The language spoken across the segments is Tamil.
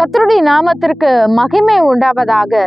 கத்தருடைய நாமத்திற்கு மகிமை உண்டாவதாக.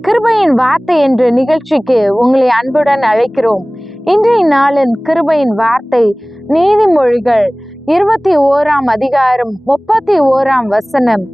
கிருபையின் வார்த்தை என்ற நிகழ்ச்சிக்கு உங்களை அன்புடன் அழைக்கிறோம். இன்றைய நாளின் கிருபையின் வார்த்தை நீதிமொழிகள் இருபத்தி ஓராம் அதிகாரம் முப்பத்தி ஓராம் வசனம்.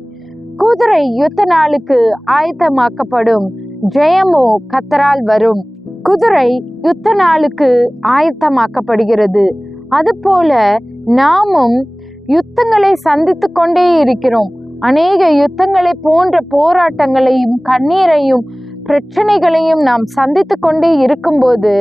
குதிரை யுத்த நாளுக்கு ஆயத்தமாக்கப்படும் ஜெயமோ கத்தரால் வரும். குதிரை யுத்த நாளுக்கு ஆயத்தமாக்கப்படுகிறது. அதுபோல நாமும் யுத்தங்களை சந்தித்து கொண்டே இருக்கிறோம். அநேக யுத்தங்களை போன்ற போராட்டங்களையும் கண்ணீரையும் பிரச்சனைகளையும் நாம் சந்தித்து கொண்டே இருக்கும்போது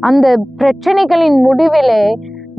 அந்த பிரச்சனைகளின் முடிவிலே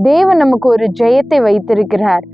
தேவன் நமக்கு ஒரு ஜெயத்தை வைத்திருக்கிறார்.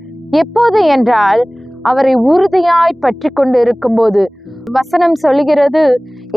எப்போது என்றால் அவரை உறுதியாய் பற்றி கொண்டு இருக்கும்போது. வசனம் சொல்கிறது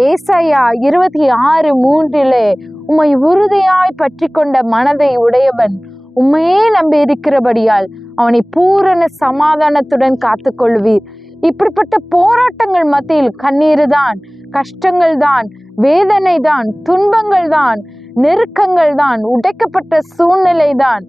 ஏசாயா இருபத்தி ஆறு மூன்றிலே உம்மை உறுதியாய் பற்றி கொண்ட மனதை உடையவன் உண்மையே நம்பி இருக்கிறபடியால் அவனை பூரண சமாதானத்துடன் காத்துக்கொள்வீர். இப்படிப்பட்ட போராட்டங்கள் மத்தியில் கண்ணீர் தான் கஷ்டங்கள் தான் வேதனை தான் துன்பங்கள் தான் நெருக்கங்கள் தான் உடைக்கப்பட்ட சூழ்நிலை தான்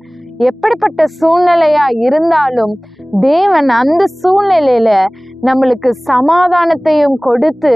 எப்படிப்பட்ட சூழ்நிலையா இருந்தாலும் தேவன் அந்த சூழ்நிலையில நம்மளுக்கு சமாதானத்தையும் கொடுத்து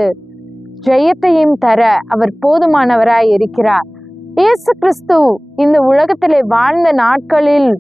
ஜெயத்தையும் தர அவர் போதுமானவராய் இருக்கிறார். இயேசு கிறிஸ்து இந்த உலகத்திலே வாழ்ந்த நாட்களில்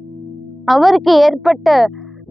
அவருக்கு ஏற்பட்ட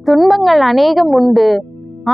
துன்பங்கள் அநேகம் உண்டு.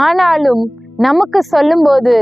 ஆனாலும் நமக்கு சொல்லும்போது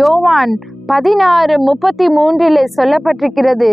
யோவான் பதினாறு முப்பத்தி மூன்றிலே சொல்லப்பட்டிருக்கிறது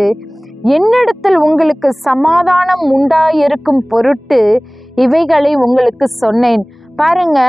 என்னிடத்தில் உங்களுக்கு சமாதானம் உண்டாயிருக்கும் பொருட்டு இவைகளை உங்களுக்கு சொன்னேன். பாருங்க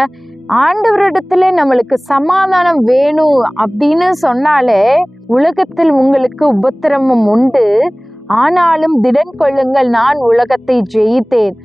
ஆண்டவரிடத்துல நம்மளுக்கு சமாதானம் வேணும் அப்படின்னு சொன்னாலே உலகத்தில் உங்களுக்கு உபத்திரமும் உண்டு. ஆனாலும் திடன் கொள்ளுங்கள் நான் உலகத்தை ஜெயித்தேன்.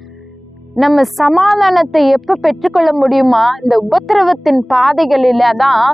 நம்ம சமாதானத்தை எப்போ பெற்றுக்கொள்ள முடியுமா? இந்த உபத்திரவத்தின் பாதைகளில தான்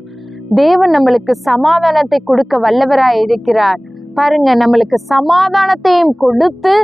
தேவன் நம்மளுக்கு சமாதானத்தை கொடுக்க வல்லவராய் இருக்கிறார். பாருங்க நம்மளுக்கு சமாதானத்தையும் கொடுத்து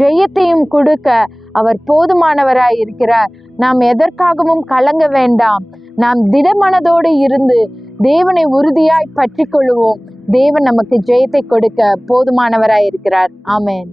ஜெயத்தையும் கொடுக்க அவர் போதுமானவராய் இருக்கிறார். நாம் எதற்காகவும் கலங்க வேண்டாம். நாம் திடமனதோடு இருந்து தேவனை உறுதியாய் பற்றி கொள்வோம் தேவன் நமக்கு ஜெயத்தை கொடுக்க போதுமானவராய் இருக்கிறார் ஆமேன்.